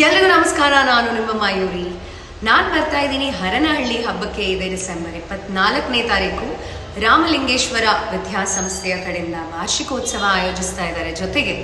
ಎಲ್ರಿಗೂ ನಮಸ್ಕಾರ, ನಾನು ನಿಮ್ಮ ಮಾಯೂರಿ. ನಾನು ಬರ್ತಾ ಇದ್ದೀನಿ ಹರನಹಳ್ಳಿ ಹಬ್ಬಕ್ಕೆ. ಇದೆ ಡಿಸೆಂಬರ್ ಇಪ್ಪತ್ನಾಲ್ಕನೇ ತಾರೀಕು ರಾಮಲಿಂಗೇಶ್ವರ ವಿದ್ಯಾಸಂಸ್ಥೆಯ ಕಡೆಯಿಂದ ವಾರ್ಷಿಕೋತ್ಸವ ಆಯೋಜಿಸ್ತಾ ಇದ್ದಾರೆ. ಜೊತೆಗೆ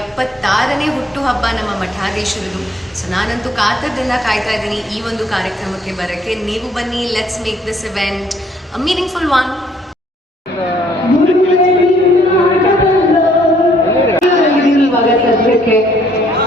ಎಪ್ಪತ್ತಾರನೇ ಹುಟ್ಟುಹಬ್ಬ ನಮ್ಮ ಮಠಾಧೀಶರದು. ಸೊ ನಾನಂತೂ ಕಾತರದಿಂದ ಕಾಯ್ತಾ ಇದ್ದೀನಿ ಈ ಒಂದು ಕಾರ್ಯಕ್ರಮಕ್ಕೆ ಬರೋಕ್ಕೆ. ನೀವು ಬನ್ನಿ let's make this event a meaningful one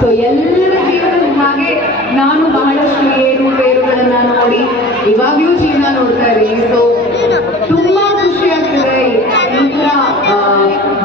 so ಜೀವನದ ಹಾಗೆ ನಾನು ಬಹಳಷ್ಟು ಏರು ಬೇರುಗಳನ್ನ ನೋಡಿ ಇವಾಗ್ಲೂ ಜೀವನ ನೋಡ್ತಾ ಇದ್ದೀನಿ. ಸೊ ತುಂಬಾ ಖುಷಿ ಆಗ್ತಿದೆ. ಈ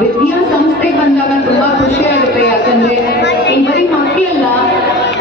ವಿದ್ಯಾ ಸಂಸ್ಥೆ ಬಂದಾಗ ತುಂಬಾ ಖುಷಿ ಆಗುತ್ತೆ. ಯಾಕಂದ್ರೆ ಈ ಬರೀ ಮಕ್ಕಳಲ್ಲ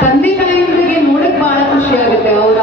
ತಂದೆ ತಾಯಿಯೊಂದಿಗೆ ನೋಡಕ್ ಬಹಳ ಖುಷಿ ಆಗುತ್ತೆ ಅವರ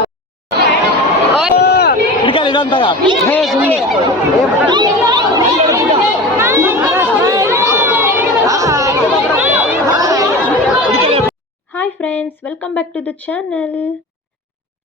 hi friends welcome back to the channel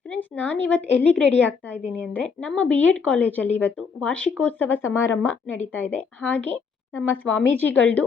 friends ನಾನು ಇವತ್ತು ಎಲ್ಲಿಗೆ ರೆಡಿ ಆಗ್ತಾ ಇದ್ದೀನಿ ಅಂದರೆ ನಮ್ಮ ಬಿ ಎಡ್ ಕಾಲೇಜಲ್ಲಿ ಇವತ್ತು ವಾರ್ಷಿಕೋತ್ಸವ ಸಮಾರಂಭ ನಡೀತಾ ಇದೆ. ಹಾಗೆ ನಮ್ಮ ಸ್ವಾಮೀಜಿಗಳದ್ದು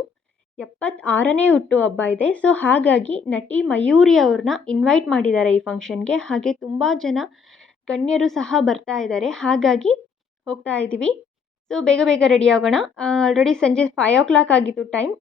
ಎಪ್ಪತ್ತಾರನೇ ಹುಟ್ಟುಹಬ್ಬ ಇದೆ. ಸೊ ಹಾಗಾಗಿ ನಟಿ ಮಯೂರಿ ಅವ್ರನ್ನ ಇನ್ವೈಟ್ ಮಾಡಿದ್ದಾರೆ ಈ ಫಂಕ್ಷನ್ಗೆ ಹಾಗೆ ತುಂಬ ಜನ ಗಣ್ಯರು ಸಹ ಬರ್ತಾ ಇದ್ದಾರೆ. ಹಾಗಾಗಿ ಹೋಗ್ತಾ ಇದ್ದೀವಿ ಸೊ ಬೇಗ ಬೇಗ ರೆಡಿ ಆಗೋಣ. ಆಲ್ರೆಡಿ ಸಂಜೆ ಫೈವ್ ಓ ಕ್ಲಾಕ್ ಆಗಿತ್ತು ಟೈಮ್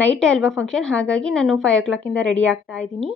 ನೈಟೇ ಅಲ್ವಾ ಫಂಕ್ಷನ್ ಹಾಗಾಗಿ ನಾನು ಫೈವ್ ಓ ಕ್ಲಾಕಿಂದ ರೆಡಿ ಆಗ್ತಾ ಇದ್ದೀನಿ.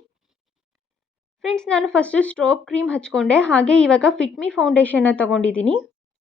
ಫ್ರೆಂಡ್ಸ್ ನಾನು ಫಸ್ಟು ಸ್ಟ್ರೋಬ್ ಕ್ರೀಮ್ ಹಚ್ಕೊಂಡೆ. ಹಾಗೆ ಇವಾಗ ಫಿಟ್ಮಿ ಫೌಂಡೇಶನ್ನ ತೊಗೊಂಡಿದ್ದೀನಿ.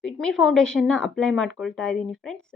ಫಿಟ್ಮಿ ಫೌಂಡೇಶನ್ನ ಅಪ್ಲೈ ಮಾಡ್ಕೊಳ್ತಾ ಇದ್ದೀನಿ ಫ್ರೆಂಡ್ಸ್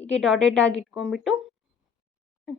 ಹೀಗೆ ಡಾಟೆಡ್ ಆಗಿ ಇಟ್ಕೊಂಡ್ಬಿಟ್ಟು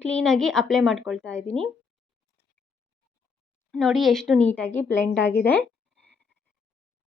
ಕ್ಲೀನಾಗಿ ಅಪ್ಲೈ ಮಾಡ್ಕೊಳ್ತಾ ಇದ್ದೀನಿ. ನೋಡಿ ಎಷ್ಟು ನೀಟಾಗಿ ಬ್ಲೆಂಡ್ ಆಗಿದೆ.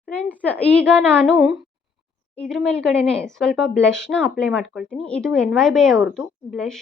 ಫ್ರೆಂಡ್ಸ್ ಈಗ ನಾನು ಇದ್ರ ಮೇಲ್ಗಡೆನೇ ಸ್ವಲ್ಪ ಬ್ಲಷ್ನ ಅಪ್ಲೈ ಮಾಡ್ಕೊಳ್ತೀನಿ. ಇದು ಎನ್ ವೈ ಬೇ ಅವ್ರದ್ದು ಬ್ಲಷ್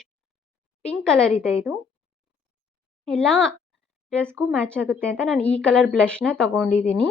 ಪಿಂಕ್ ಕಲರ್ ಇದೆ ಇದು. ಎಲ್ಲ ಡ್ರೆಸ್ಗೂ ಮ್ಯಾಚ್ ಆಗುತ್ತೆ ಅಂತ ನಾನು ಈ ಕಲರ್ ಬ್ಲಷ್ನ ತಗೊಂಡಿದ್ದೀನಿ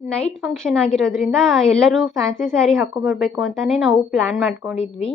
ನೈಟ್ ಫಂಕ್ಷನ್ ಆಗಿರೋದ್ರಿಂದ ಎಲ್ಲರೂ ಫ್ಯಾನ್ಸಿ ಸ್ಯಾರಿ ಹಾಕ್ಕೊಂಬರ್ಬೇಕು ಅಂತಲೇ ನಾವು ಪ್ಲ್ಯಾನ್ ಮಾಡ್ಕೊಂಡಿದ್ವಿ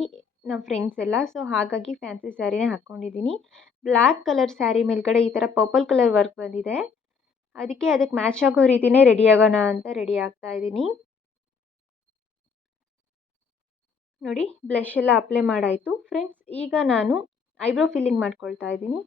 ನಮ್ಮ ಫ್ರೆಂಡ್ಸ್ ಎಲ್ಲ. ಸೊ ಹಾಗಾಗಿ ಫ್ಯಾನ್ಸಿ ಸ್ಯಾರಿನೇ ಹಾಕ್ಕೊಂಡಿದ್ದೀನಿ ಬ್ಲ್ಯಾಕ್ ಕಲರ್ ಸ್ಯಾರಿ ಮೇಲ್ಗಡೆ ಈ ಥರ ಪರ್ಪಲ್ ಕಲರ್ ವರ್ಕ್ ಬಂದಿದೆ. ಅದಕ್ಕೆ ಅದಕ್ಕೆ ಮ್ಯಾಚ್ ಆಗೋ ರೀತಿಯೇ ರೆಡಿ ಆಗೋಣ ಅಂತ ರೆಡಿ ಆಗ್ತಾ ಇದ್ದೀನಿ. ನೋಡಿ ಬ್ಲಷ್ ಎಲ್ಲ ಅಪ್ಲೈ ಮಾಡಾಯಿತು. ಫ್ರೆಂಡ್ಸ್ ಈಗ ನಾನು ಐಬ್ರೋ ಫಿಲ್ಲಿಂಗ್ ಮಾಡ್ಕೊಳ್ತಾ ಇದ್ದೀನಿ.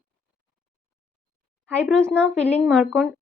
ಐಬ್ರೋಸ್ನ ಫಿಲ್ಲಿಂಗ್ ಮಾಡ್ಕೊಂಡು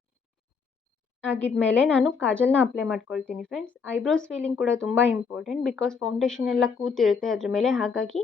ಆಗಿದ್ಮೇಲೆ ನಾನು ಕಾಜಲ್ನ ಅಪ್ಲೈ ಮಾಡ್ಕೊಳ್ತೀನಿ ಫ್ರೆಂಡ್ಸ್ ಐಬ್ರೋಸ್ ಫಿಲ್ಲಿಂಗ್ ಕೂಡ ತುಂಬ ಇಂಪಾರ್ಟೆಂಟ್ ಬಿಕಾಸ್ ಫೌಂಡೇಶನ್ ಎಲ್ಲ ಕೂತಿರುತ್ತೆ ಅದ್ರ ಮೇಲೆ. ಹಾಗಾಗಿ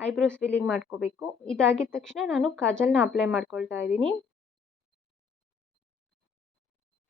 ಐಬ್ರೋಸ್ ಫಿಲ್ಲಿಂಗ್ ಮಾಡ್ಕೋಬೇಕು. ಇದಾಗಿದ ತಕ್ಷಣ ನಾನು ಕಾಜಲ್ನ ಅಪ್ಲೈ ಮಾಡ್ಕೊಳ್ತಾ ಇದ್ದೀನಿ.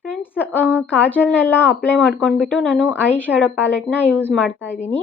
ಫ್ರೆಂಡ್ಸ್ ಕಾಜಲ್ನೆಲ್ಲ ಅಪ್ಲೈ ಮಾಡ್ಕೊಂಡ್ಬಿಟ್ಟು ನಾನು ಐ ಶ್ಯಾಡೋ ಪ್ಯಾಲೆಟ್ನ ಯೂಸ್ ಮಾಡ್ತಾ ಇದ್ದೀನಿ.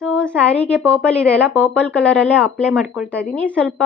ಸೊ ಸ್ಯಾರಿಗೆ ಪರ್ಪಲ್ ಇದೆ ಅಲ್ಲ ಪರ್ಪಲ್ ಕಲರಲ್ಲೇ ಅಪ್ಲೈ ಮಾಡ್ಕೊಳ್ತಾ ಇದ್ದೀನಿ. ಸ್ವಲ್ಪ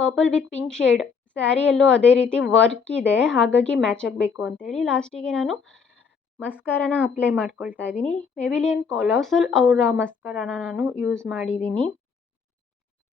ಪರ್ಪಲ್ ವಿತ್ ಪಿಂಕ್ ಶೇಡ್ ಸ್ಯಾರಿಯಲ್ಲೂ ಅದೇ ರೀತಿ ವರ್ಕ್ ಇದೆ, ಹಾಗಾಗಿ ಮ್ಯಾಚ್ ಆಗಬೇಕು ಅಂತೇಳಿ ಲಾಸ್ಟಿಗೆ ನಾನು ಮಸ್ಕಾರನ ಅಪ್ಲೈ ಮಾಡ್ಕೊಳ್ತಾ ಇದ್ದೀನಿ. ಮೆಬಿಲಿಯನ್ ಕೊಲಾಸಲ್ ಅವರ ಮಸ್ಕಾರನ ನಾನು ಯೂಸ್ ಮಾಡಿದ್ದೀನಿ.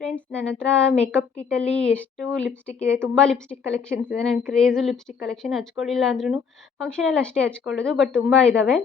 ಫ್ರೆಂಡ್ಸ್, ನನ್ನ ಹತ್ರ ಮೇಕಪ್ ಕಿಟ್ಟಲ್ಲಿ ಎಷ್ಟು ಲಿಪ್ಸ್ಟಿಕ್ ಇದೆ. ತುಂಬ ಲಿಪ್ಸ್ಟಿಕ್ ಕಲೆಕ್ಷನ್ಸ್ ಇದೆ. ನನ್ನ ಕ್ರೇಜು ಲಿಪ್ಸ್ಟಿಕ್ ಕಲೆಕ್ಷನ್ ಹಚ್ಕೊಳ್ಳಿಲ್ಲ ಅಂದ್ರೂ ಫಂಕ್ಷನಲ್ಲಿ ಅಷ್ಟೇ ಹಚ್ಕೊಳ್ಳೋದು, ಬಟ್ ತುಂಬ ಇದ್ದಾವೆ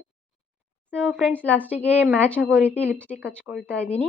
ಸೊ ಫ್ರೆಂಡ್ಸ್ ಲಾಸ್ಟಿಗೆ ಮ್ಯಾಚ್ ಆಗೋ ರೀತಿ ಲಿಪ್ಸ್ಟಿಕ್ ಹಚ್ಕೊಳ್ತಾ ಇದ್ದೀನಿ.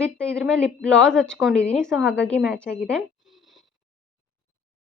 ವಿತ್ ಇದ್ರ ಮೇಲೆ ಲಿಪ್ ಗ್ಲಾಸ್ ಹಚ್ಕೊಂಡಿದ್ದೀನಿ. ಸೊ ಹಾಗಾಗಿ ಮ್ಯಾಚ್ ಆಗಿದೆ.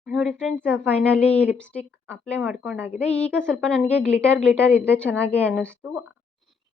ನೋಡಿ ಫ್ರೆಂಡ್ಸ್ ಫೈನಲಿ ಲಿಪ್ಸ್ಟಿಕ್ ಅಪ್ಲೈ ಮಾಡ್ಕೊಂಡಾಗಿದೆ. ಈಗ ಸ್ವಲ್ಪ ನನಗೆ ಗ್ಲಿಟರ್ ಗ್ಲಿಟರ್ ಇದ್ದರೆ ಚೆನ್ನಾಗಿ ಅನ್ನಿಸ್ತು.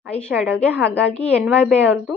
ಐ ಶ್ಯಾಡೋಗೆ ಹಾಗಾಗಿ ಎನ್ ವೈ ಬೇ ಅವ್ರದ್ದು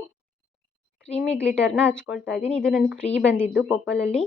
ಕ್ರೀಮಿ ಗ್ಲಿಟರ್ನ ಹಚ್ಕೊಳ್ತಾ ಇದ್ದೀನಿ. ಇದು ನನಗೆ ಫ್ರೀ ಬಂದಿದ್ದು ಪೊಪ್ಪಲಲ್ಲಿ.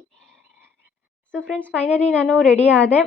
ಸೊ ಫ್ರೆಂಡ್ಸ್ ಫೈನಲಿ ನಾನು ರೆಡಿ ಆದೆ.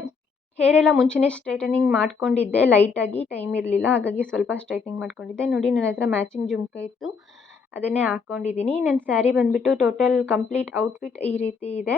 ಹೇರೆಲ್ಲ ಮುಂಚೆನೇ ಸ್ಟ್ರೈಟನಿಂಗ್ ಮಾಡ್ಕೊಂಡಿದ್ದೆ. ಲೈಟಾಗಿ ಟೈಮ್ ಇರಲಿಲ್ಲ. ಹಾಗಾಗಿ ಸ್ವಲ್ಪ ಸ್ಟ್ರೈಟನಿಂಗ್ ಮಾಡ್ಕೊಂಡಿದ್ದೆ. ನೋಡಿ ನನ್ನ ಹತ್ರ ಮ್ಯಾಚಿಂಗ್ ಜುಮ್ಕ ಇತ್ತು. ಅದನ್ನೇ ಹಾಕ್ಕೊಂಡಿದ್ದೀನಿ ನನ್ನ ಸ್ಯಾರಿ ಬಂದುಬಿಟ್ಟು ಟೋಟಲ್ ಕಂಪ್ಲೀಟ್ ಔಟ್ಫಿಟ್ ಈ ರೀತಿ ಇದೆ.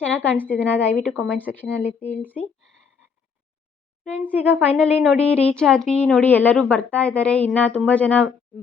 ಚೆನ್ನಾಗಿ ಕಾಣಿಸ್ತಿದ್ದೀನ ದಯವಿಟ್ಟು ಕಾಮೆಂಟ್ ಸೆಕ್ಷನಲ್ಲಿ ತಿಳಿಸಿ. ಫ್ರೆಂಡ್ಸ್ ಈಗ ಫೈನಲಿ ನೋಡಿ ರೀಚ್ ಆದ್ವಿ, ನೋಡಿ ಎಲ್ಲರೂ ಬರ್ತಾ ಇದ್ದಾರೆ ಇನ್ನು ತುಂಬ ಜನ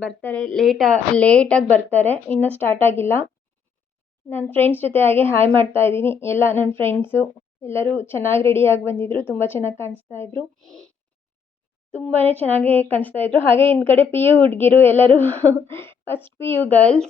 ಬರ್ತಾರೆ. ಲೇಟಾ ಲೇಟಾಗಿ ಬರ್ತಾರೆ. ಇನ್ನೂ ಸ್ಟಾರ್ಟ್ ಆಗಿಲ್ಲ. ನನ್ನ ಫ್ರೆಂಡ್ಸ್ ಜೊತೆ ಹಾಗೆ ಹಾಯ್ ಮಾಡ್ತಾ ಇದ್ದೀನಿ. ಎಲ್ಲ ನನ್ನ ಫ್ರೆಂಡ್ಸು ಎಲ್ಲರೂ ಚೆನ್ನಾಗಿ ರೆಡಿಯಾಗಿ ಬಂದಿದ್ದರು ತುಂಬ ಚೆನ್ನಾಗಿ ಕಾಣಿಸ್ತಾ ಇದ್ರು. ತುಂಬಾ ಚೆನ್ನಾಗಿ ಕಾಣಿಸ್ತಾ ಇದ್ರು. ಹಾಗೆ ಹಿಂದ್ಗಡೆ ಪಿ ಯು ಹುಡುಗಿರು ಎಲ್ಲರೂ ಫಸ್ಟ್ ಪಿ ಯು ಗರ್ಲ್ಸ್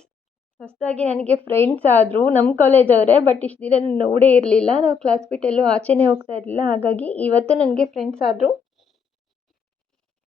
ಹೊಸದಾಗಿ ನನಗೆ ಫ್ರೆಂಡ್ಸ್ ಆದರು ನಮ್ಮ ಕಾಲೇಜವರೇ ಬಟ್ ಇಷ್ಟು ದಿನ ನೋಡೇ ಇರಲಿಲ್ಲ. ನಾವು ಕ್ಲಾಸ್ ಬಿಟ್ಟು ಎಲ್ಲೂ ಆಚೆನೇ ಹೋಗ್ತಾ ಇರಲಿಲ್ಲ. ಹಾಗಾಗಿ ಇವತ್ತು ನನಗೆ ಫ್ರೆಂಡ್ಸ್ ಆದರು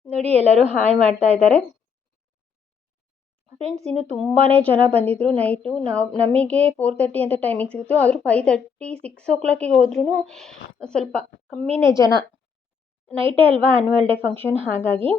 ನೋಡಿ ಎಲ್ಲರೂ ಹಾಯ್ ಮಾಡ್ತಾ ಇದ್ದಾರೆ ಫ್ರೆಂಡ್ಸ್ ಇನ್ನು ತುಂಬಾ ಜನ ಬಂದಿದ್ದರು ನೈಟು ನಾವು ನಮಗೆ ಫೋರ್ ತರ್ಟಿ ಅಂತ ಟೈಮಿಂಗ್ ಸಿಗುತ್ತೆ ಆದರೂ ಫೈವ್ ತರ್ಟಿ ಸಿಕ್ಸ್ ಓ ಕ್ಲಾಕಿಗೆ ಹೋದ್ರೂ ಸ್ವಲ್ಪ ಕಮ್ಮಿನೇ ಜನ. ನೈಟೇ ಅಲ್ವಾ ಆ್ಯನ್ಯುವಲ್ ಡೇ ಫಂಕ್ಷನ್ ಹಾಗಾಗಿ.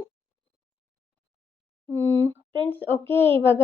ಫ್ರೆಂಡ್ಸ್ ಓಕೆ ಇವಾಗ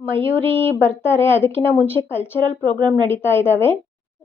ಮಯೂರಿ ಬರ್ತಾರೆ. ಅದಕ್ಕಿಂತ ಮುಂಚೆ ಕಲ್ಚರಲ್ ಪ್ರೋಗ್ರಾಮ್ ನಡೀತಾ ಇದ್ದಾವೆ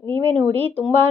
ನೀವೇ ನೋಡಿ ತುಂಬಾ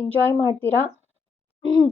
ಎಂಜಾಯ್ ಮಾಡ್ತೀರಾ?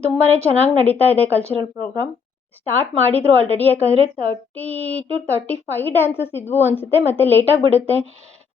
ತುಂಬಾ ಚೆನ್ನಾಗಿ ನಡೀತಾ ಇದೆ ಕಲ್ಚರಲ್ ಪ್ರೋಗ್ರಾಮ್ ಸ್ಟಾರ್ಟ್ ಮಾಡಿದರು ಆಲ್ರೆಡಿ ಯಾಕಂದರೆ thirty two thirty five dances ಇದ್ವು ಅನಿಸುತ್ತೆ, ಮತ್ತು ಲೇಟಾಗಿ ಬಿಡುತ್ತೆ.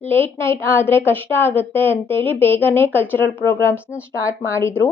ಲೇಟ್ ನೈಟ್ ಆದರೆ ಕಷ್ಟ ಆಗುತ್ತೆ ಅಂತೇಳಿ ಬೇಗನೆ ಕಲ್ಚರಲ್ ಪ್ರೋಗ್ರಾಮ್ಸ್ನ ಸ್ಟಾರ್ಟ್ ಮಾಡಿದರು.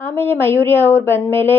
ಆಮೇಲೆ ಮಯೂರಿ ಅವ್ರು ಬಂದಮೇಲೆ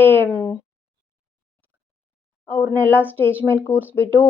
ಅವ್ರನ್ನೆಲ್ಲ ಸ್ಟೇಜ್ ಮೇಲೆ ಕೂರಿಸ್ಬಿಟ್ಟು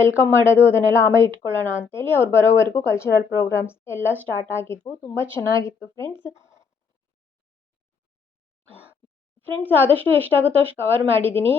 ವೆಲ್ಕಮ್ ಮಾಡೋದು, ಅದನ್ನೆಲ್ಲ ಆಮೇಲೆ ಇಟ್ಕೊಳ್ಳೋಣ ಅಂತೇಳಿ ಅವ್ರು ಬರೋವರೆಗೂ ಕಲ್ಚರಲ್ ಪ್ರೋಗ್ರಾಮ್ಸ್ ಎಲ್ಲ ಸ್ಟಾರ್ಟ್ ಆಗಿದ್ವು. ತುಂಬ ಚೆನ್ನಾಗಿತ್ತು ಫ್ರೆಂಡ್ಸ್ ಫ್ರೆಂಡ್ಸ್ ಆದಷ್ಟು ಎಷ್ಟಾಗುತ್ತೋ ಅಷ್ಟು ಕವರ್ ಮಾಡಿದ್ದೀನಿ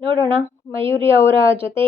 ನೋಡೋಣ, ಮಯೂರಿ ಅವರ ಜೊತೆ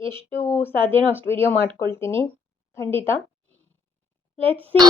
ಎಷ್ಟು ಸಾಧ್ಯನೋ ಅಷ್ಟು ವಿಡಿಯೋ ಮಾಡ್ಕೊಳ್ತೀನಿ. ಖಂಡಿತ. ಲೆಟ್ಸ್ ಸಿ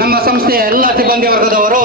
ನಮ್ಮ ಸಂಸ್ಥೆಯ ಎಲ್ಲ ಸಿಬ್ಬಂದಿ ವರ್ಗದವರು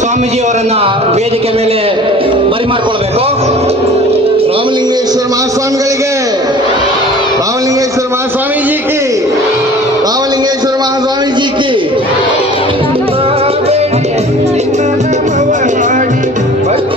ಸ್ವಾಮೀಜಿಯವರನ್ನ ವೇದಿಕೆ ಮೇಲೆ ಬರಿಮಾಡ್ಕೊಳ್ಬೇಕು ರಾಮಲಿಂಗೇಶ್ವರ ಮಹಾಸ್ವಾಮಿಗಳಿಗೆ ರಾಮಲಿಂಗೇಶ್ವರ ಮಹಾಸ್ವಾಮೀಜಿ ಕಿ ರಾಮಲಿಂಗೇಶ್ವರ ಮಹಾಸ್ವಾಮೀಜಿ ಕಿ.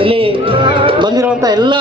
ಇಲ್ಲಿ ಬಂದಿರುವಂತ ಎಲ್ಲ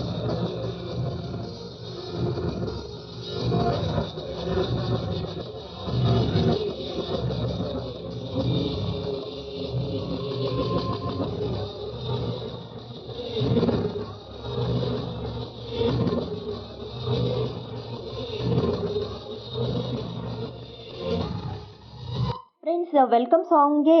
ವೆಲ್ಕಮ್ ಸಾಂಗ್ಗೆ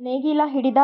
ನೇಗಿಲ ಹಿಡಿದ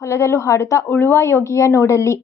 ಹೊಲದಲ್ಲೂ ಹಾಡುತ್ತಾ ಉಳುವ ಯೋಗಿಯ ನೋಡಲ್ಲಿ.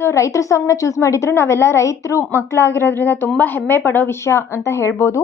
ಸೊ ರೈತರ ಸಾಂಗ್ನ ಚೂಸ್ ಮಾಡಿದ್ರು. ನಾವೆಲ್ಲ ರೈತರು ಮಕ್ಕಳಾಗಿರೋದ್ರಿಂದ ತುಂಬ ಹೆಮ್ಮೆ ಪಡೋ ವಿಷಯ ಅಂತ ಹೇಳ್ಬೋದು.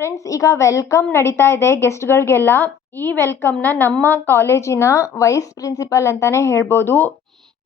ಫ್ರೆಂಡ್ಸ್ ಈಗ ವೆಲ್ಕಮ್ ನಡೀತಾ ಇದೆ ಗೆಸ್ಟ್ಗಳಿಗೆಲ್ಲ. ಈ ವೆಲ್ಕಮ್ನ ನಮ್ಮ ಕಾಲೇಜಿನ ವೈಸ್ ಪ್ರಿನ್ಸಿಪಲ್ ಅಂತಲೇ ಹೇಳ್ಬೋದು.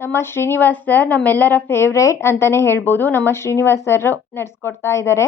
ನಮ್ಮ ಶ್ರೀನಿವಾಸ್ ಸರ್ ನಮ್ಮೆಲ್ಲರ ಫೇವ್ರೇಟ್ ಅಂತಲೇ ಹೇಳ್ಬೋದು. ನಮ್ಮ ಶ್ರೀನಿವಾಸ್ ಸರ್ ನಡೆಸ್ಕೊಡ್ತಾ ಇದ್ದಾರೆ.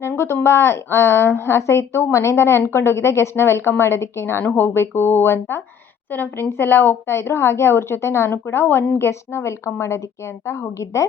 ನನಗೂ ತುಂಬ ಆಸೆ ಇತ್ತು. ಮನೆಯಿಂದಲೇ ಅಂದ್ಕೊಂಡು ಹೋಗಿದ್ದೆ. ಗೆಸ್ಟ್ನ ವೆಲ್ಕಮ್ ಮಾಡೋದಕ್ಕೆ ನಾನು ಹೋಗಬೇಕು ಅಂತ. ಸೊ ನಮ್ಮ ಫ್ರೆಂಡ್ಸ್ ಎಲ್ಲ ಹೋಗ್ತಾ ಇದ್ರು. ಹಾಗೆ ಅವ್ರ ಜೊತೆ ನಾನು ಕೂಡ ಒಂದು ಗೆಸ್ಟ್ನ ವೆಲ್ಕಮ್ ಮಾಡೋದಕ್ಕೆ ಅಂತ ಹೋಗಿದ್ದೆ.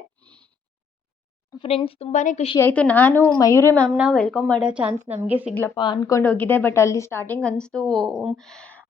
ಫ್ರೆಂಡ್ಸ್ ತುಂಬಾ ಖುಷಿ ಆಯಿತು. ನಾನು ಮಯೂರಿ ಮ್ಯಾಮ್ನ ವೆಲ್ಕಮ್ ಮಾಡೋ ಚಾನ್ಸ್ ನಮಗೆ ಸಿಗ್ಲಪ್ಪ ಅಂದ್ಕೊಂಡು ಹೋಗಿದ್ದೆ. ಬಟ್ ಅಲ್ಲಿ ಸ್ಟಾರ್ಟಿಂಗ್ ಅನಿಸ್ತು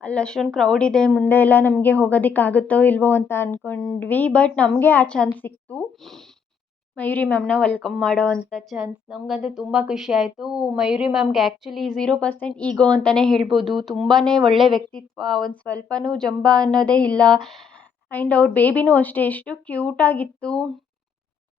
ಅಲ್ಲಿ ಅಷ್ಟೊಂದು ಕ್ರೌಡ್ ಇದೆ. ಮುಂದೆ ಎಲ್ಲ ನಮಗೆ ಹೋಗೋದಕ್ಕಾಗುತ್ತೋ ಇಲ್ವೋ ಅಂತ ಅಂದ್ಕೊಂಡ್ವಿ ಬಟ್ ನಮಗೆ ಆ ಚಾನ್ಸ್ ಸಿಕ್ತು. ಮಯೂರಿ ಮ್ಯಾಮ್ನ ವೆಲ್ಕಮ್ ಮಾಡೋ ಅಂಥ ಚಾನ್ಸ್ ನಮಗಂತೂ ತುಂಬ ಖುಷಿ ಆಯಿತು. ಮಯೂರಿ ಮ್ಯಾಮ್ಗೆ ಆ್ಯಕ್ಚುಲಿ ಝೀರೋ ಪರ್ಸೆಂಟ್ ಈಗೋ ಅಂತಲೇ ಹೇಳ್ಬೋದು. ತುಂಬಾ ಒಳ್ಳೆ ವ್ಯಕ್ತಿತ್ವ, ಒಂದು ಸ್ವಲ್ಪನೂ ಜಂಬ ಅನ್ನೋದೇ ಇಲ್ಲ. ಆ್ಯಂಡ್ ಅವ್ರ ಬೇಬಿನೂ ಅಷ್ಟೇ, ಎಷ್ಟು ಕ್ಯೂಟಾಗಿತ್ತು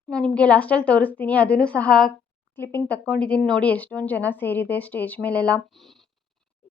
ನಾನು ನಿಮಗೆ ಲಾಸ್ಟಲ್ಲಿ ತೋರಿಸ್ತೀನಿ. ಅದನ್ನು ಸಹ ಕ್ಲಿಪ್ಪಿಂಗ್ ತಕ್ಕೊಂಡಿದ್ದೀನಿ ನೋಡಿ ಎಷ್ಟೊಂದು ಜನ ಸೇರಿದೆ ಸ್ಟೇಜ್ ಮೇಲೆಲ್ಲ.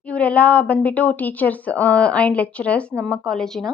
ಇವರೆಲ್ಲ ಬಂದುಬಿಟ್ಟು ಟೀಚರ್ಸ್ ಆ್ಯಂಡ್ ಲೆಕ್ಚರರ್ಸ್ ನಮ್ಮ ಕಾಲೇಜಿನ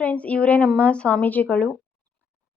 ಫ್ರೆಂಡ್ಸ್ ಇವರೇ ನಮ್ಮ ಸ್ವಾಮೀಜಿಗಳು.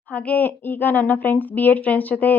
ಹಾಗೆ ಈಗ ನನ್ನ ಫ್ರೆಂಡ್ಸ್ ಬಿ ಎಡ್ ಫ್ರೆಂಡ್ಸ್ ಜೊತೆ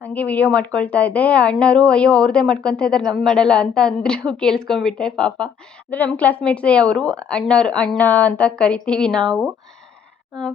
ಹಾಗೆ ವಿಡಿಯೋ ಮಾಡ್ಕೊಳ್ತಾ ಇದ್ದೆ. ಅಣ್ಣರು, ಅಯ್ಯೋ ಅವ್ರದ್ದೇ ಮಾಡ್ಕೊತಾ ಇದ್ದಾರೆ ನಮ್ದು ಮಾಡಲ್ಲ ಅಂತ ಅಂದರು ಕೇಳಿಸ್ಕೊಂಡ್ಬಿಟ್ಟೆ ಪಾಪ. ಅಂದರೆ ನಮ್ಮ ಕ್ಲಾಸ್ಮೇಟ್ಸೇ ಅವರು, ಅಣ್ಣರು, ಅಣ್ಣ ಅಂತ ಕರಿತೀವಿ ನಾವು.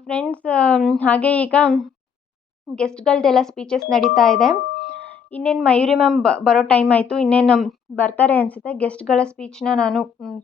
ಫ್ರೆಂಡ್ಸ್ ಹಾಗೆ ಈಗ ಗೆಸ್ಟ್ಗಳ್ದೆಲ್ಲ ಸ್ಪೀಚಸ್ ನಡೀತಾ ಇದೆ. ಇನ್ನೇನು ಮಯೂರಿ ಮ್ಯಾಮ್ ಬರೋ ಟೈಮ್ ಆಯಿತು, ಇನ್ನೇನು ಬರ್ತಾರೆ ಅನಿಸುತ್ತೆ. ಗೆಸ್ಟ್ಗಳ ಸ್ಪೀಚನ್ನ ನಾನು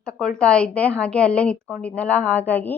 ತಗೊಳ್ತಾ ಇದ್ದೆ. ಹಾಗೆ ಅಲ್ಲೇ ನಿಂತ್ಕೊಂಡಿದ್ನಲ್ಲ, ಹಾಗಾಗಿ.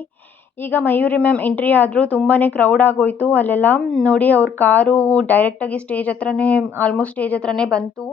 ಈಗ ಮಯೂರಿ ಮ್ಯಾಮ್ ಎಂಟ್ರಿ ಆದರೂ ತುಂಬಾ ಕ್ರೌಡ್ ಆಗೋಯಿತು ಅಲ್ಲೆಲ್ಲ. ನೋಡಿ, ಅವ್ರ ಕಾರು ಡೈರೆಕ್ಟಾಗಿ ಸ್ಟೇಜ್ ಹತ್ರನೇ ಆಲ್ಮೋಸ್ಟ್ ಸ್ಟೇಜ್ ಹತ್ರನೇ ಬಂತು.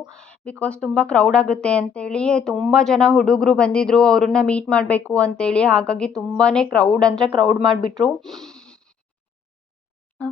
ಬಿಕಾಸ್ ತುಂಬ ಕ್ರೌಡ್ ಆಗುತ್ತೆ ಅಂತೇಳಿ. ತುಂಬ ಜನ ಹುಡುಗರು ಬಂದಿದ್ದರು ಅವ್ರನ್ನ ಮೀಟ್ ಮಾಡಬೇಕು ಅಂತೇಳಿ. ಹಾಗಾಗಿ ತುಂಬಾ ಕ್ರೌಡ್ ಅಂದರೆ ಕ್ರೌಡ್ ಮಾಡಿಬಿಟ್ರು.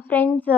ಫ್ರೆಂಡ್ಸ್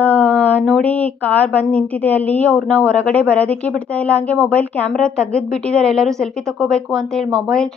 ನೋಡಿ, ಕಾರ್ ಬಂದು ನಿಂತಿದೆ ಅಲ್ಲಿ. ಅವ್ರನ್ನ ಹೊರಗಡೆ ಬರೋದಕ್ಕೆ ಬಿಡ್ತಾ ಇಲ್ಲ. ಹಂಗೆ ಮೊಬೈಲ್ ಕ್ಯಾಮ್ರಾ ತೆಗೆದು ಬಿಟ್ಟಿದ್ದಾರೆ. ಎಲ್ಲರೂ ಸೆಲ್ಫಿ ತಗೋಬೇಕು ಅಂತೇಳಿ ಮೊಬೈಲ್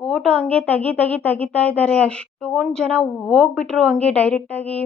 ಫೋಟೋ ಹಂಗೆ ತೆಗಿ ತೆಗಿ, ತೆಗಿತಾ ಇದ್ದಾರೆ. ಅಷ್ಟೊಂದು ಜನ ಹೋಗ್ಬಿಟ್ರು ಹಂಗೆ ಡೈರೆಕ್ಟಾಗಿ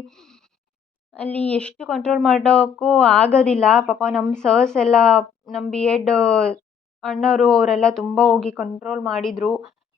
ಅಲ್ಲಿ ಎಷ್ಟು ಕಂಟ್ರೋಲ್ ಮಾಡೋಕ್ಕೂ ಆಗೋದಿಲ್ಲ. ಪಾಪ ನಮ್ಮ ಸರ್ಸ್ ಎಲ್ಲ ನಮ್ಮ ಬಿ ಎಡ್ ಅಣ್ಣವರು ಅವರೆಲ್ಲ ತುಂಬ ಹೋಗಿ ಕಂಟ್ರೋಲ್ ಮಾಡಿದರು.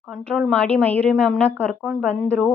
ಕಂಟ್ರೋಲ್ ಮಾಡಿ ಮಯೂರಿ ಮ್ಯಾಮ್ನ ಕರ್ಕೊಂಡು ಬಂದರು.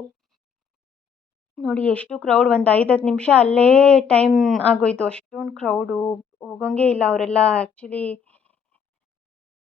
ನೋಡಿ ಎಷ್ಟು ಕ್ರೌಡ್ ಒಂದು ಐದು ಹತ್ತು ನಿಮಿಷ ಅಲ್ಲೇ ಟೈಮ್ ಆಗೋಯಿತು. ಅಷ್ಟೊಂದು ಕ್ರೌಡು ಹೋಗೋಂಗೆ ಇಲ್ಲ ಅವರೆಲ್ಲ ಆ್ಯಕ್ಚುಲಿ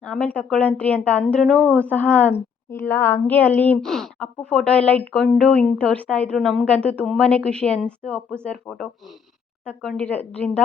ಆಮೇಲೆ ತಕ್ಕೊಳ್ಳಂತ್ರಿ ಅಂತ ಅಂದ್ರೂ ಸಹ ಇಲ್ಲ. ಹಂಗೆ ಅಲ್ಲಿ ಅಪ್ಪು ಫೋಟೋ ಎಲ್ಲ ಇಟ್ಕೊಂಡು ಹಿಂಗೆ ತೋರಿಸ್ತಾ ಇದ್ರು. ನಮಗಂತೂ ತುಂಬಾ ಖುಷಿ ಅನ್ನಿಸ್ತು ಅಪ್ಪು ಸರ್ ಫೋಟೋ ತಕ್ಕೊಂಡಿರೋದ್ರಿಂದ.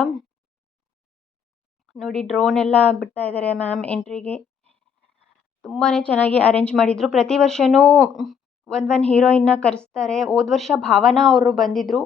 ನೋಡಿ ಡ್ರೋನ್ ಎಲ್ಲ ಬಿಡ್ತಾ ಇದ್ದಾರೆ ಮ್ಯಾಮ್ ಎಂಟ್ರಿಗೆ ತುಂಬಾ ಚೆನ್ನಾಗಿ ಅರೇಂಜ್ ಮಾಡಿದರು. ಪ್ರತಿ ವರ್ಷವೂ ಒಂದು ಒಂದು ಹೀರೋಯಿನ್ನ ಕರೆಸ್ತಾರೆ. ಹೋದ ವರ್ಷ ಭಾವನಾ ಅವರು ಬಂದಿದ್ದರು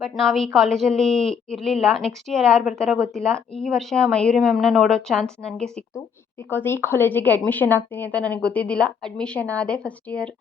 ಬಟ್ ನಾವು ಈ ಕಾಲೇಜಲ್ಲಿ ಇರಲಿಲ್ಲ. ನೆಕ್ಸ್ಟ್ ಇಯರ್ ಯಾರು ಬರ್ತಾರೋ ಗೊತ್ತಿಲ್ಲ. ಈ ವರ್ಷ ಮಯೂರಿ ಮ್ಯಾಮ್ನ ನೋಡೋ ಚಾನ್ಸ್ ನನಗೆ ಸಿಕ್ತು. ಬಿಕಾಸ್ ಈ ಕಾಲೇಜಿಗೆ ಅಡ್ಮಿಷನ್ ಆಗ್ತೀನಿ ಅಂತ ನನಗೆ ಗೊತ್ತಿದ್ದಿಲ್ಲ. ಅಡ್ಮಿಷನ್ ಆದೆ ಫಸ್ಟ್ ಇಯರ್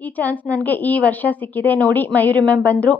ಈ ಚಾನ್ಸ್ ನನಗೆ ಈ ವರ್ಷ ಸಿಕ್ಕಿದೆ. ನೋಡಿ ಮಯೂರಿ ಮ್ಯಾಮ್ ಬಂದರು.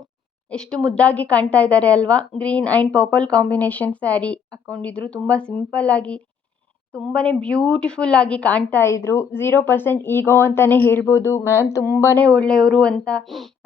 ಎಷ್ಟು ಮುದ್ದಾಗಿ ಕಾಣ್ತಾ ಇದ್ದಾರೆ ಅಲ್ವಾ? Green and purple combination sari ಹಾಕ್ಕೊಂಡಿದ್ರು ತುಂಬ ಸಿಂಪಲ್ಲಾಗಿ ತುಂಬಾ ಬ್ಯೂಟಿಫುಲ್ ಆಗಿ ಕಾಣ್ತಾ ಇದ್ದರು ಝೀರೋ ಪರ್ಸೆಂಟ್ ಈಗೋ ಅಂತಲೇ ಹೇಳ್ಬೋದು. ಮ್ಯಾಮ್ ತುಂಬಾ ಒಳ್ಳೆಯವರು ಅಂತ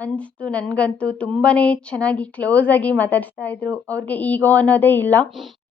ಅನಿಸ್ತು ನನಗಂತೂ. ತುಂಬಾ ಚೆನ್ನಾಗಿ ಕ್ಲೋಸಾಗಿ ಮಾತಾಡಿಸ್ತಾ ಇದ್ದರು ಅವ್ರಿಗೆ ಈಗೋ ಅನ್ನೋದೇ ಇಲ್ಲ.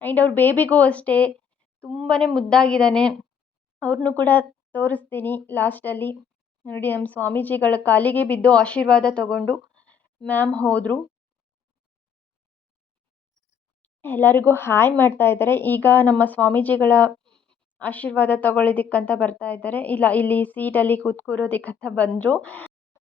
ಆ್ಯಂಡ್ ಅವ್ರ ಬೇಬಿಗೂ ಅಷ್ಟೇ ತುಂಬಾ ಮುದ್ದಾಗಿದ್ದಾನೆ. ಅವ್ರನ್ನೂ ಕೂಡ ತೋರಿಸ್ತೀನಿ ಲಾಸ್ಟಲ್ಲಿ ನೋಡಿ ನಮ್ಮ ಸ್ವಾಮೀಜಿಗಳ ಕಾಲಿಗೆ ಬಿದ್ದು ಆಶೀರ್ವಾದ ತಗೊಂಡು ಮ್ಯಾಮ್ ಹೋದರು. ಎಲ್ಲರಿಗೂ ಹಾಯ್ ಮಾಡ್ತಾ ಇದ್ದಾರೆ. ಈಗ ನಮ್ಮ ಸ್ವಾಮೀಜಿಗಳ ಆಶೀರ್ವಾದ ತಗೊಳ್ಳೋದಕ್ಕಂತ ಬರ್ತಾ ಇದ್ದಾರೆ. ಇಲ್ಲ, ಇಲ್ಲಿ ಸೀಟಲ್ಲಿ ಅಂತ ಬಂದರು.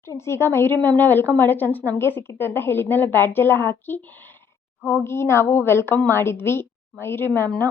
ಫ್ರೆಂಡ್ಸ್ ಈಗ ಮಯೂರಿ ಮ್ಯಾಮ್ನ ವೆಲ್ಕಮ್ ಮಾಡೋ ಚಾನ್ಸ್ ನಮಗೆ ಸಿಕ್ಕಿತ್ತು ಅಂತ ಹೇಳಿದ್ನಲ್ಲ ಬ್ಯಾಡ್ಜ್ ಎಲ್ಲ ಹಾಕಿ ಹೋಗಿ ನಾವು ವೆಲ್ಕಮ್ ಮಾಡಿದ್ವಿ ಮಯೂರಿ ಮ್ಯಾಮ್ನ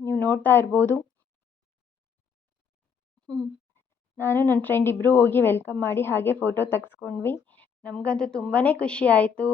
ನೀವು ನೋಡ್ತಾ ಇರ್ಬೋದು. ನಾನು ನನ್ನ ಫ್ರೆಂಡ್ ಇಬ್ಬರು ಹೋಗಿ ವೆಲ್ಕಮ್ ಮಾಡಿ ಹಾಗೆ ಫೋಟೋ ತೆಗ್ಸ್ಕೊಂಡ್ವಿ. ನಮಗಂತೂ ತುಂಬಾ ಖುಷಿ ಆಯಿತು.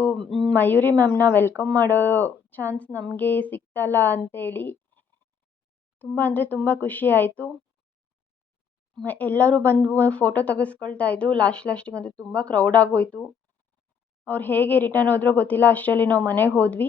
ಮಯೂರಿ ಮ್ಯಾಮ್ನ ವೆಲ್ಕಮ್ ಮಾಡೋ ಚಾನ್ಸ್ ನಮಗೆ ಸಿಕ್ತಲ್ಲ ಅಂತೇಳಿ. ತುಂಬ ಅಂದರೆ ತುಂಬ ಖುಷಿ ಆಯಿತು. ಎಲ್ಲರೂ ಬಂದು ಫೋಟೋ ತೆಗೆಸ್ಕೊಳ್ತಾ ಇದ್ದರು ಲಾಸ್ಟ್ ಲಾಸ್ಟಿಗಂತೂ ತುಂಬ ಕ್ರೌಡ್ ಆಗೋಯಿತು. ಅವ್ರು ಹೇಗೆ ರಿಟರ್ನ್ ಹೋದ್ರೋ ಗೊತ್ತಿಲ್ಲ. ಅಷ್ಟರಲ್ಲಿ ನಾವು ಮನೆಗೆ ಹೋದ್ವಿ.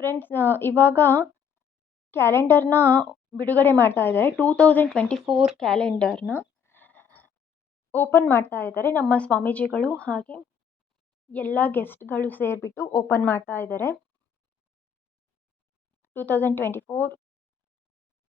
ಫ್ರೆಂಡ್ಸ್ ಇವಾಗ ಕ್ಯಾಲೆಂಡರ್ನ ಬಿಡುಗಡೆ ಮಾಡ್ತಾ ಇದ್ದಾರೆ. ಟೂ ತೌಸಂಡ್ ಟ್ವೆಂಟಿ ಫೋರ್ ಕ್ಯಾಲೆಂಡರ್ನ ಓಪನ್ ಮಾಡ್ತಾ ಇದ್ದಾರೆ ನಮ್ಮ ಸ್ವಾಮೀಜಿಗಳು ಹಾಗೆ. ಎಲ್ಲ ಗೆಸ್ಟ್ಗಳು ಸೇರಿಬಿಟ್ಟು ಓಪನ್ ಮಾಡ್ತಾ ಇದ್ದಾರೆ two thousand twenty four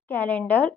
calendar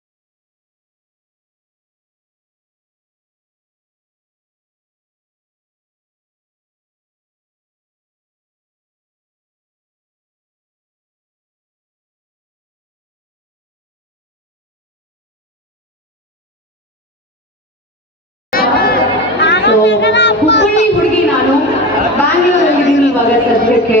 ಬ್ಯಾಂಗ್ಳೂರಲ್ಲಿ ಇವಾಗ ಸದ್ಯಕ್ಕೆ.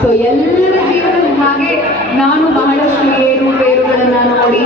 ಸೊ ಎಲ್ಲರ ಜೀವನ ಹಾಗೆ ನಾನು ಬಹಳಷ್ಟು ಏರುಪೇರುಗಳನ್ನ ನೋಡಿ,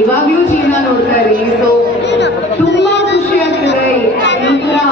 ಇವಾಗ್ಲೂ ಜೀವನ ನೋಡ್ತಾ ಇದ್ದೀನಿ. ಸೊ ತುಂಬಾ ಖುಷಿ ಆಗ್ತದೆ. ಈ ವಿದ್ಯಾ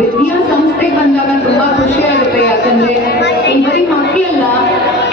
ವಿದ್ಯಾಸಂಸ್ಥೆಗೆ ಬಂದಾಗ ತುಂಬಾ ಖುಷಿ ಆಗುತ್ತೆ. ಯಾಕಂದ್ರೆ, ಈ ಬರೀ ಮಕ್ಕಳೆಲ್ಲ,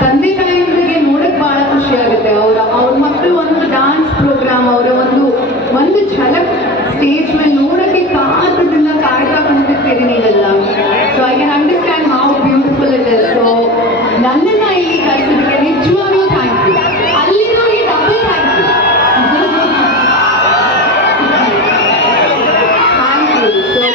ತಂದೆ ತಾಯಿಗಳಿಗೆ ನೋಡಕ್ ಬಹಳ ಖುಷಿ ಆಗುತ್ತೆ. ಅವರ, ಅವ್ರ ಮಕ್ಕಳು ಒಂದು ಡಾನ್ಸ್ ಪ್ರೋಗ್ರಾಮ್ ಅವರ ಒಂದು ಒಂದು ಝಲಕ್ ಸ್ಟೇಜ್ ಮೇಲೆ ನೋಡಕ್ಕೆ ಕಾತದಿಂದ ಕಾಯ್ತಾ ಕುಂತಿರ್ತೀರಿ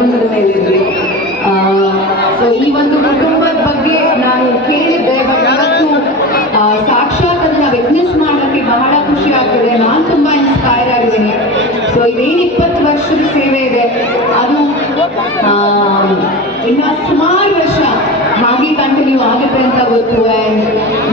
ಕುಟುಂಬದ ಮೇಲೆ ಇರಲಿ ಸೊ ಈ ಒಂದು ಕುಟುಂಬದ ಬಗ್ಗೆ ನಾನು ಕೇಳಿದ್ದೆ ಬಟ್ ಇವತ್ತು ಸಾಕ್ಷಾತ್ ಅದನ್ನ ವಿಟ್ನೆಸ್ ಮಾಡೋಕ್ಕೆ ಬಹಳ ಖುಷಿ ಆಗ್ತದೆ. ನಾನು ತುಂಬಾ ಇನ್ಸ್ಪೈರ್ ಆಗಿದ್ದೀನಿ. ಸೊ ಇದೇನು ಇಪ್ಪತ್ತು ವರ್ಷದ ಸೇವೆ ಇದೆ. ಅದು ಇನ್ನು ಸುಮಾರು ವರ್ಷ ಹಾಗೆ ಕಂಟಿನ್ಯೂ ಆಗುತ್ತೆ ಅಂತ ಗೊತ್ತು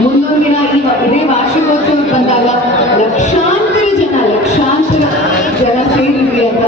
ಮುಂದೊಂದು ದಿನ ಇದೇ ವಾರ್ಷಿಕೋತ್ಸವಕ್ಕೆ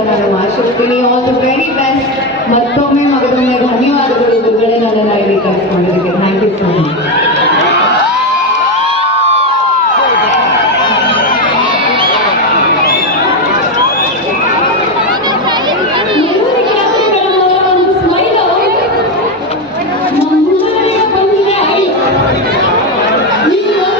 ಸೇರಿದ್ವಿ ಅಂತ ನಾನು ಆಶಿಸ್ತೀನಿ ಆಲ್ ದ ವೆರಿ ಬೆಸ್ಟ್ ಮತ್ತೊಮ್ಮೆ ಮಗದೊಮ್ಮೆ ಧನ್ಯವಾದಗಳು ಗುರುಗಳೇ ನನ್ನನ್ನು ಇಲ್ಲಿ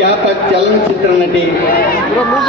ಖ್ಯಾತ ಚಲನಚಿತ್ರ ನಟಿ ಫ್ರೆಂಡ್ಸ್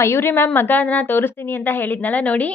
ಮಯೂರಿ ಮ್ಯಾಮ್ ಮಗನ ತೋರಿಸ್ತೀನಿ ಅಂತ ಹೇಳಿದ್ನಲ್ಲ ನೋಡಿ.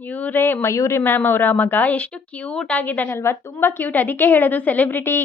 ಇವರೇ ಮಯೂರಿ ಮ್ಯಾಮ್ ಅವರ ಮಗ. ಎಷ್ಟು ಕ್ಯೂಟ್ ಆಗಿದ್ದಾನಲ್ವ. ತುಂಬ ಕ್ಯೂಟ್. ಅದಕ್ಕೆ ಹೇಳೋದು ಸೆಲೆಬ್ರಿಟಿ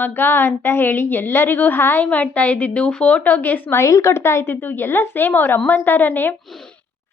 ಮಗ ಅಂತ ಹೇಳಿ ಎಲ್ಲರಿಗೂ ಹಾಯ್ ಮಾಡ್ತಾ ಇದ್ದಿದ್ದು, ಫೋಟೋಗೆ ಸ್ಮೈಲ್ ಕೊಡ್ತಾ ಇದ್ದಿದ್ದು, ಎಲ್ಲ ಸೇಮ್ ಅವ್ರ ಅಮ್ಮನ ಥರನೇ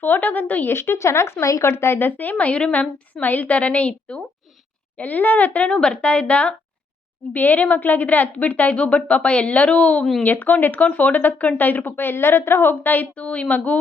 ಫೋಟೋಗಂತೂ ಎಷ್ಟು ಚೆನ್ನಾಗಿ ಸ್ಮೈಲ್ ಕೊಡ್ತಾ ಇದ್ದ. ಸೇಮ್ ಮಯೂರಿ ಮ್ಯಾಮ್ ಸ್ಮೈಲ್ ಥರನೇ ಇತ್ತು. ಎಲ್ಲರ ಹತ್ರನೂ ಬರ್ತಾ ಇದ್ದ. ಬೇರೆ ಮಕ್ಕಳಾಗಿದ್ರೆ ಹತ್ತು ಬಿಡ್ತಾ ಇದ್ವು ಬಟ್ ಪಾಪ ಎಲ್ಲರೂ ಎತ್ಕೊಂಡು ಎತ್ಕೊಂಡು ಫೋಟೋ ತಕ್ಕೊಳ್ತಾ ಇದ್ರು. ಪಾಪ ಎಲ್ಲರ ಹತ್ರ ಹೋಗ್ತಾ ಇತ್ತು ಈ ಮಗು.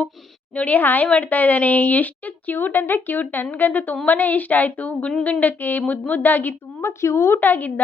ನೋಡಿ, ಹಾಯ್ ಮಾಡ್ತಾ ಇದ್ದಾನೆ. ಎಷ್ಟು ಕ್ಯೂಟ್ ಅಂದರೆ ಕ್ಯೂಟ್ ನನಗಂತೂ ತುಂಬಾ ಇಷ್ಟ ಆಯಿತು. ಗುಂಡ್ ಗುಂಡಕ್ಕೆ ಮುದ್ದು ಮುದ್ದಾಗಿ, ತುಂಬ ಕ್ಯೂಟ್ ಆಗಿದ್ದ.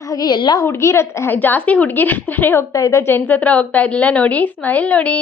ಹಾಗೆ ಎಲ್ಲ ಹುಡುಗಿರ ಜಾಸ್ತಿ ಹುಡುಗಿರ ಹತ್ರನೇ ಹೋಗ್ತಾ ಇದ್ದ. ಜೆಂಟ್ಸ್ ಹತ್ರ ಹೋಗ್ತಾ ಇರಲಿಲ್ಲ. ನೋಡಿ ಸ್ಮೈಲ್ ನೋಡಿ.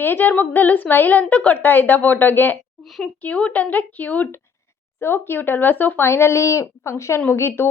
ಬೇಜಾರು ಮುಖದಲ್ಲೂ ಸ್ಮೈಲ್ ಅಂತೂ ಕೊಡ್ತಾ ಇದ್ದ ಫೋಟೋಗೆ ಕ್ಯೂಟ್ ಅಂದರೆ ಕ್ಯೂಟ್ ಸೊ ಕ್ಯೂಟ್ ಅಲ್ವಾ? ಸೊ ಫೈನಲಿ ಫಂಕ್ಷನ್ ಮುಗೀತು.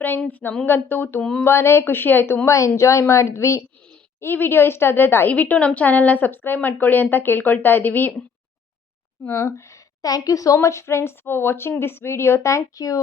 ಫ್ರೆಂಡ್ಸ್ ನಮಗಂತೂ ತುಂಬಾ ಖುಷಿ ತುಂಬ ಎಂಜಾಯ್ ಮಾಡಿದ್ವಿ. ಈ ವಿಡಿಯೋ ಇಷ್ಟ ಆದರೆ ದಯವಿಟ್ಟು ನಮ್ಮ ಚಾನಲ್ನ ಸಬ್ಸ್ಕ್ರೈಬ್ ಮಾಡ್ಕೊಳ್ಳಿ ಅಂತ ಕೇಳ್ಕೊಳ್ತಾ ಇದ್ದೀವಿ thank you so much friends for watching this video thank you